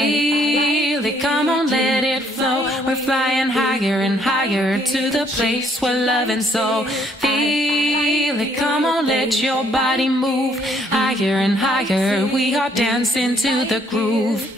Feel it, come on, let it flow. We're flying higher and higher to the place where love and soul. Feel it, come on, let your body move higher and higher. We are dancing to the groove.